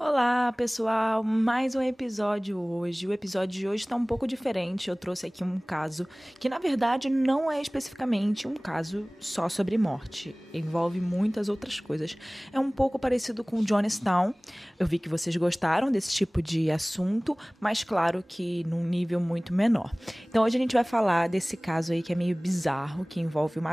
Olá, pessoal! Mais um episódio hoje. O episódio de hoje está um pouco diferente. Eu trouxe aqui um caso que, na verdade, não é especificamente um caso só sobre morte. Envolve muitas outras coisas. É um pouco parecido com Jonestown. Eu vi que vocês gostaram desse tipo de assunto, mas claro que num nível muito menor. Então, hoje a gente vai falar desse caso aí que é meio bizarro, que envolve uma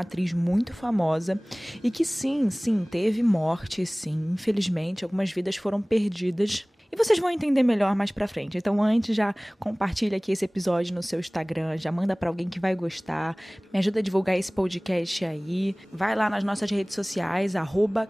atriz muito famosa e que, sim, sim, teve morte, sim. Infelizmente, algumas vidas foram perdidas perdidas. E vocês vão entender melhor mais pra frente. Então, antes, já compartilha aqui esse episódio no seu Instagram, já manda para alguém que vai gostar, me ajuda a divulgar esse podcast aí. Vai lá nas nossas redes sociais, arroba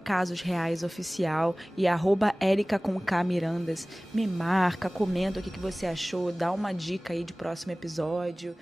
e arroba. Me marca, comenta o que, que você achou, dá uma dica aí de próximo episódio.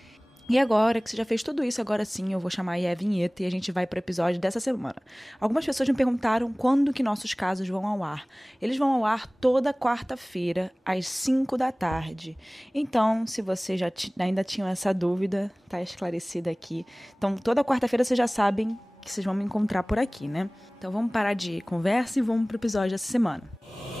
E agora que você já fez tudo isso, agora sim eu vou chamar aí a vinheta e a gente vai para o episódio dessa semana. Algumas pessoas me perguntaram quando que nossos casos vão ao ar. Eles vão ao ar toda quarta-feira, às 5 da tarde. Então, se você já ainda tinha essa dúvida, tá esclarecida aqui. Então, toda quarta-feira vocês já sabem que vocês vão me encontrar por aqui, né? Então, vamos parar de conversa e vamos para o episódio dessa semana. Quem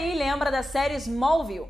aí lembra da série Smallville?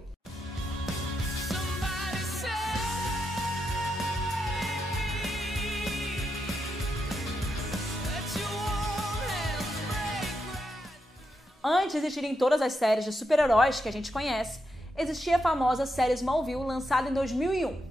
Antes de existirem todas as séries de super-heróis que a gente conhece, existia a famosa série Smallville lançada em 2001.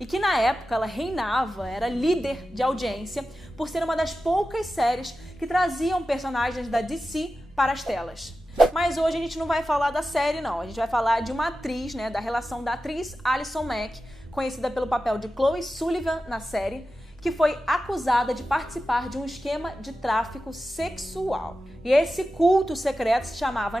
E que na época ela reinava, era líder de audiência, por ser uma das poucas séries que traziam personagens da DC para as telas. Mas hoje a gente não vai falar da série, não. A gente vai falar de uma atriz, né? Da relação da atriz Alison Mack, conhecida pelo papel de Chloe Sullivan na série, que foi acusada de participar de um esquema de tráfico sexual. E esse culto secreto se chamava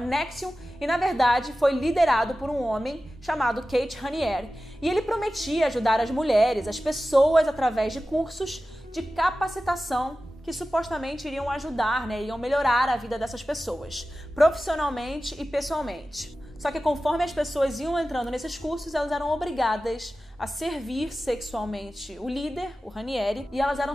Nexium e, na verdade, foi liderado por um homem chamado Kate Raniere. E ele prometia ajudar as mulheres, as pessoas, através de cursos de capacitação que supostamente iriam ajudar, né, iriam melhorar a vida dessas pessoas, profissionalmente e pessoalmente. Só que conforme as pessoas iam entrando nesses cursos, elas eram obrigadas a servir sexualmente o líder, o Ranieri, e elas eram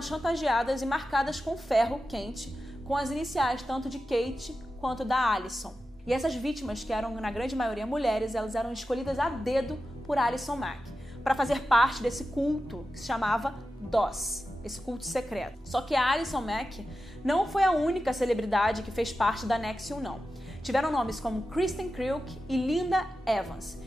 chantageadas e marcadas com ferro quente, com as iniciais tanto de Kate quanto da Alison. E essas vítimas, que eram na grande maioria mulheres, elas eram escolhidas a dedo por Alison Mack para fazer parte desse culto que se chamava DOS, esse culto secreto. Só que a Alison Mack não foi a única celebridade que fez parte da Nexium, não. Tiveram nomes como Kristen Kriuk e Linda Evans,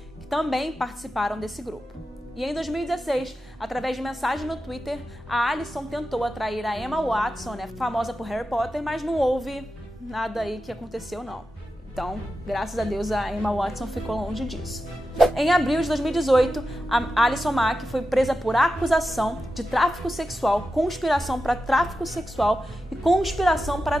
que também participaram desse grupo. E em 2016, através de mensagem no Twitter, a Alison tentou atrair a Emma Watson, né, famosa por Harry Potter, mas não houve nada aí que aconteceu não. Então, graças a Deus, a Emma Watson ficou longe disso. Em abril de 2018, a Alison Mack foi presa por acusação de tráfico sexual, conspiração para tráfico sexual e conspiração para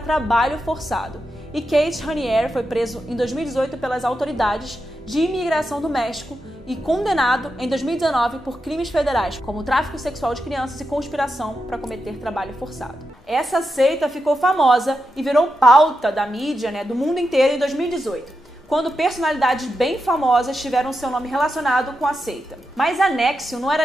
trabalho forçado. E Kate Raniere foi preso em 2018 pelas autoridades de imigração do México e condenado em 2019 por crimes federais, como tráfico sexual de crianças e conspiração para cometer trabalho forçado. Essa seita ficou famosa e virou pauta da mídia né, do mundo inteiro em 2018 quando personalidades bem famosas tiveram seu nome relacionado com a seita. Mas a Nexium não era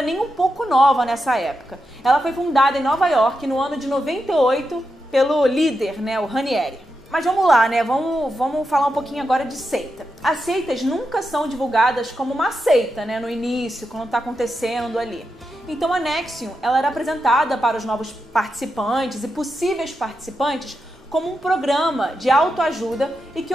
nem um pouco nova nessa época. Ela foi fundada em Nova York no ano de 98 pelo líder, né, o Ranieri. Mas vamos lá, né? Vamos, vamos falar um pouquinho agora de seita. As seitas nunca são divulgadas como uma seita, né? No início, quando está acontecendo ali. Então a Nexium, ela era apresentada para os novos participantes e possíveis participantes como um programa de autoajuda e que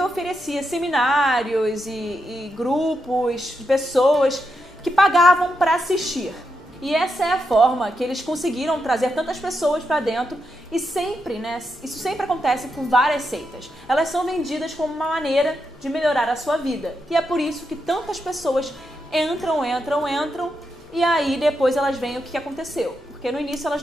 oferecia seminários e, e grupos de pessoas que pagavam para assistir. E essa é a forma que eles conseguiram trazer tantas pessoas para dentro e sempre, né? Isso sempre acontece com várias seitas. Elas são vendidas como uma maneira de melhorar a sua vida. E é por isso que tantas pessoas entram, entram, entram e aí depois elas veem o que aconteceu. Porque no início elas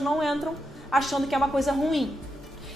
não entram achando que é uma coisa ruim.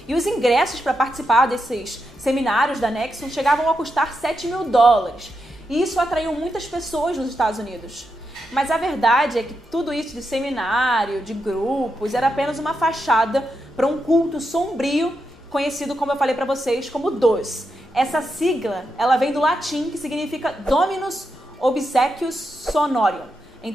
E os ingressos para participar desses seminários da Nexon chegavam a custar 7 mil dólares. E isso atraiu muitas pessoas nos Estados Unidos. Mas a verdade é que tudo isso de seminário, de grupos, era apenas uma fachada para um culto sombrio, conhecido, como eu falei para vocês, como DOS. Essa sigla, ela vem do latim, que significa Dominus Obsequius Sonorium. em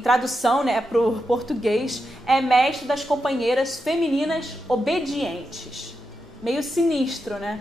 tradução né, para o português, é mestre das companheiras femininas obedientes. Meio sinistro, né?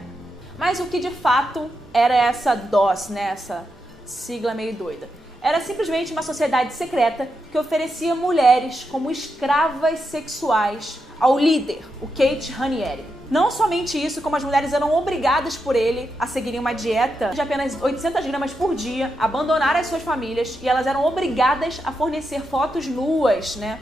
Mas o que de fato era essa DOS, né? essa sigla meio doida? Era simplesmente uma sociedade secreta que oferecia mulheres como escravas sexuais ao líder, o Kate Ranieri. Não somente isso, como as mulheres eram obrigadas por ele a seguirem uma dieta de apenas 800 gramas por dia, abandonar as suas famílias e elas eram obrigadas a fornecer fotos nuas, né?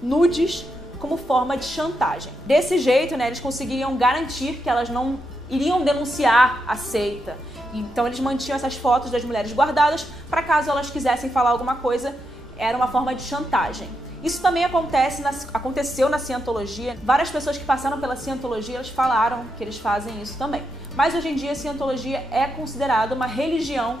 Nudes como forma de chantagem. Desse jeito, né, eles conseguiam garantir que elas não iriam denunciar a seita. Então eles mantinham essas fotos das mulheres guardadas para caso elas quisessem falar alguma coisa, era uma forma de chantagem. Isso também acontece na, aconteceu na cientologia. Várias pessoas que passaram pela cientologia elas falaram que eles fazem isso também. Mas hoje em dia a cientologia é considerada uma religião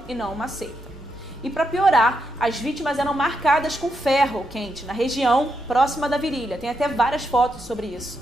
e não uma seita. E para piorar, as vítimas eram marcadas com ferro quente na região próxima da virilha. Tem até várias fotos sobre isso.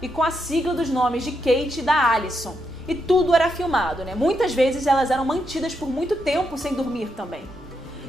E com a sigla dos nomes de Kate e da Alison. E tudo era filmado, né? Muitas vezes elas eram mantidas por muito tempo sem dormir também.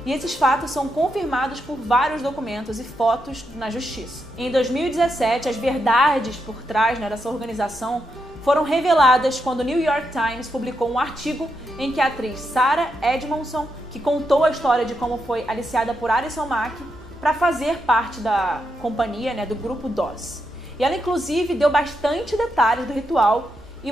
E esses fatos são confirmados por vários documentos e fotos na justiça. Em 2017, as verdades por trás né, dessa organização foram reveladas quando o New York Times publicou um artigo em que a atriz Sarah Edmondson, que contou a história de como foi aliciada por Alison Mack para fazer parte da companhia, né, do grupo DOS. E ela inclusive deu bastante detalhes do ritual e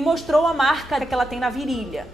mostrou a marca que ela tem na virilha.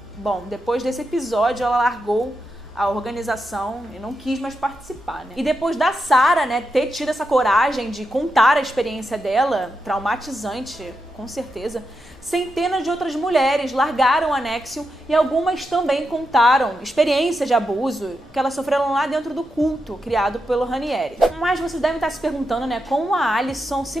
Bom, depois desse episódio ela largou a organização e não quis mais participar, né? E depois da Sara, né, ter tido essa coragem de contar a experiência dela, traumatizante, com certeza, centenas de outras mulheres largaram a Nexium e algumas também contaram experiências de abuso que elas sofreram lá dentro do culto criado pelo Ranieri. Mas vocês devem estar se perguntando, né, como a Alison se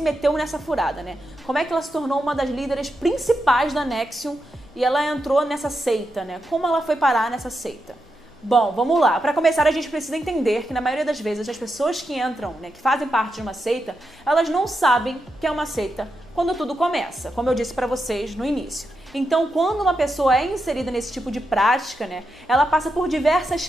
meteu nessa furada, né? Como é que ela se tornou uma das líderes principais da Nexium e ela entrou nessa seita, né? Como ela foi parar nessa seita? Bom, vamos lá. Para começar, a gente precisa entender que na maioria das vezes as pessoas que entram, né, que fazem parte de uma seita, elas não sabem que é uma seita quando tudo começa, como eu disse para vocês no início. Então, quando uma pessoa é inserida nesse tipo de prática, né, ela passa por diversas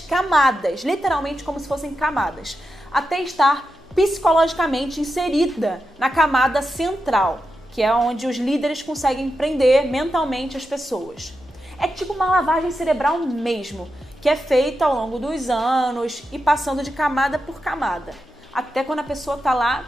camadas, literalmente como se fossem camadas, até estar psicologicamente inserida na camada central, que é onde os líderes conseguem prender mentalmente as pessoas. É tipo uma lavagem cerebral mesmo que é feita ao longo dos anos e passando de camada por camada, até quando a pessoa está lá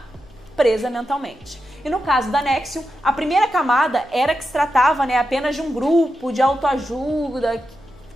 presa mentalmente. E no caso da Nexium, a primeira camada era que se tratava né, apenas de um grupo de autoajuda,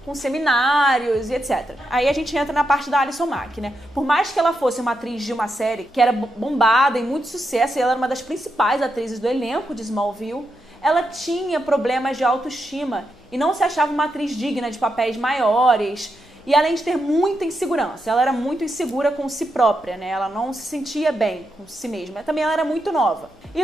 com seminários e etc. Aí a gente entra na parte da Alison Mack, né? Por mais que ela fosse uma atriz de uma série que era bombada e muito sucesso, e ela era uma das principais atrizes do elenco de Smallville, ela tinha problemas de autoestima e não se achava uma atriz digna de papéis maiores. E além de ter muita insegurança, ela era muito insegura com si própria, né? Ela não se sentia bem com si mesma. Também ela era muito nova. E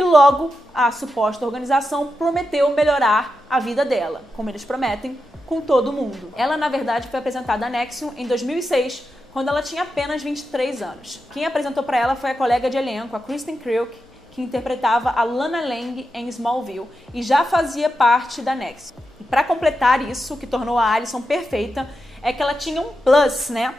logo a suposta organização prometeu melhorar a vida dela, como eles prometem com todo mundo. Ela, na verdade, foi apresentada a Nexium em 2006, quando ela tinha apenas 23 anos. Quem apresentou para ela foi a colega de elenco, a Kristen Kriuk, que interpretava a Lana Lang em Smallville e já fazia parte da Nexium. Para completar isso, o que tornou a Alison perfeita é que ela tinha um plus, né?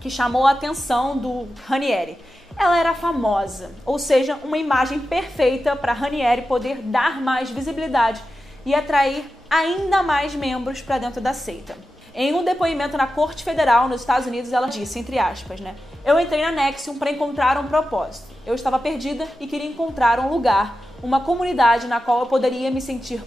Que chamou a atenção do Ranieri. Ela era famosa, ou seja, uma imagem perfeita para Ranieri poder dar mais visibilidade e atrair ainda mais membros para dentro da seita. Em um depoimento na Corte Federal nos Estados Unidos, ela disse, entre aspas, né? Eu entrei na Nexium para encontrar um propósito. Eu estava perdida e queria encontrar um lugar, uma comunidade na qual eu poderia me sentir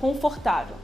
confortável.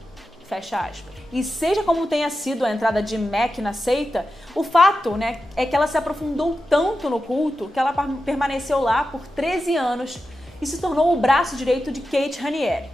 Fecha aspas. E seja como tenha sido a entrada de Mac na seita, o fato né, é que ela se aprofundou tanto no culto que ela permaneceu lá por 13 anos e se tornou o braço direito de Kate Ranieri.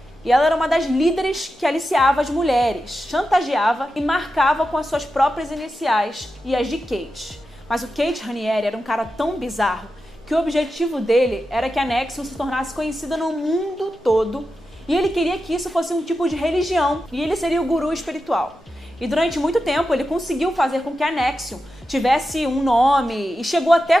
E ela era uma das líderes que aliciava as mulheres, chantageava e marcava com as suas próprias iniciais e as de Kate. Mas o Kate Ranieri era um cara tão bizarro que o objetivo dele era que a Nexus se tornasse conhecida no mundo todo e ele queria que isso fosse um tipo de religião e ele seria o guru espiritual. E durante muito tempo ele conseguiu fazer com que a Nexium tivesse um nome e chegou até a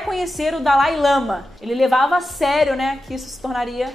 conhecer o Dalai Lama. Ele levava a sério, né, que isso se tornaria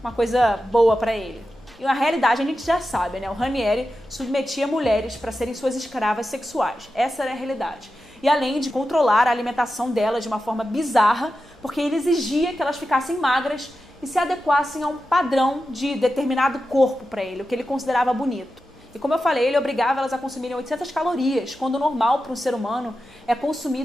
uma coisa boa para ele. E na realidade a gente já sabe, né? O Ranieri submetia mulheres para serem suas escravas sexuais. Essa era a realidade. e além de controlar a alimentação delas de uma forma bizarra, porque ele exigia que elas ficassem magras e se adequassem a um padrão de determinado corpo para ele, o que ele considerava bonito. E como eu falei, ele obrigava elas a consumirem 800 calorias, quando o normal para um ser humano é consumir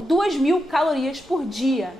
2 mil calorias por dia.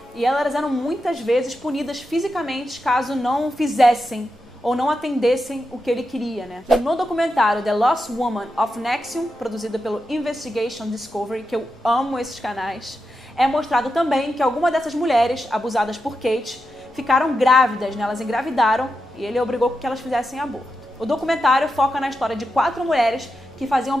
E elas eram muitas vezes punidas fisicamente caso não fizessem ou não atendessem o que ele queria, né? E no documentário The Lost Woman of Nexium, produzido pelo Investigation Discovery, que eu amo esses canais, é mostrado também que algumas dessas mulheres abusadas por Kate ficaram grávidas, né? Elas engravidaram e ele obrigou que elas fizessem aborto. O documentário foca na história de quatro mulheres que faziam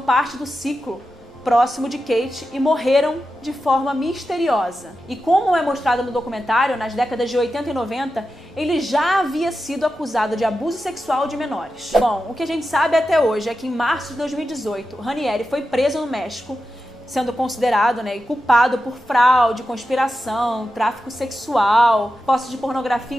parte do ciclo próximo de Kate e morreram de forma misteriosa. E como é mostrado no documentário, nas décadas de 80 e 90, ele já havia sido acusado de abuso sexual de menores. Bom, o que a gente sabe até hoje é que em março de 2018, Ranieri foi preso no México sendo considerado né, culpado por fraude, conspiração, tráfico sexual, posse de pornografia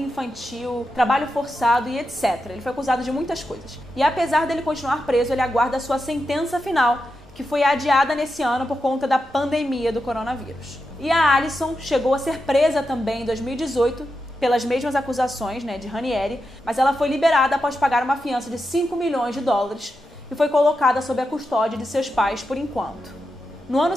infantil, trabalho forçado e etc. Ele foi acusado de muitas coisas. E apesar dele continuar preso, ele aguarda sua sentença final, que foi adiada nesse ano por conta da pandemia do coronavírus. E a Alison chegou a ser presa também em 2018 pelas mesmas acusações né, de Ranieri, mas ela foi liberada após pagar uma fiança de 5 milhões de dólares e foi colocada sob a custódia de seus pais por enquanto. No ano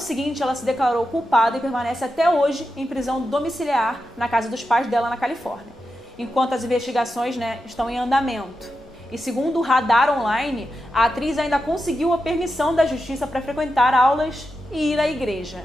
seguinte, ela se declarou culpada e permanece até hoje em prisão domiciliar na casa dos pais dela na Califórnia, enquanto as investigações né, estão em andamento. E segundo o Radar Online, a atriz ainda conseguiu a permissão da justiça para frequentar aulas e ir à igreja.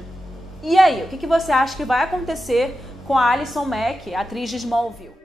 E aí, o que, você acha que vai acontecer com a Alison Mack, atriz de Smallville?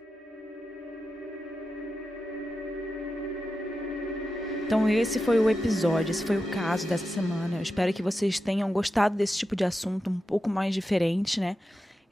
Então esse foi o episódio, esse foi o caso dessa semana. Eu espero que vocês tenham gostado desse tipo de assunto um pouco mais diferente, né?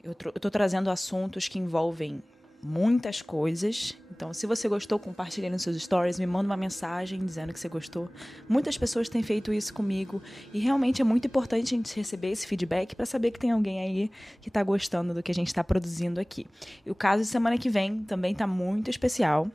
Eu, estou trazendo assuntos que envolvem muitas coisas. Então, se você gostou, compartilhe nos seus stories, me manda uma mensagem dizendo que você gostou. Muitas pessoas têm feito isso comigo e realmente é muito importante a gente receber esse feedback para saber que tem alguém aí que está gostando do que a gente está produzindo aqui. E o caso de semana que vem também está muito especial.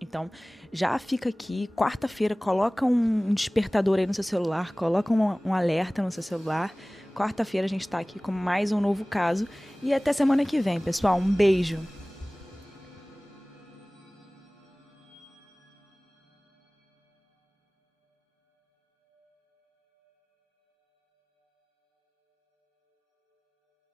Então, já fica aqui, quarta-feira, coloca um despertador aí no seu celular, coloca um, um alerta no seu celular. Quarta-feira a gente está aqui com mais um novo caso. E até semana que vem, pessoal. Um beijo!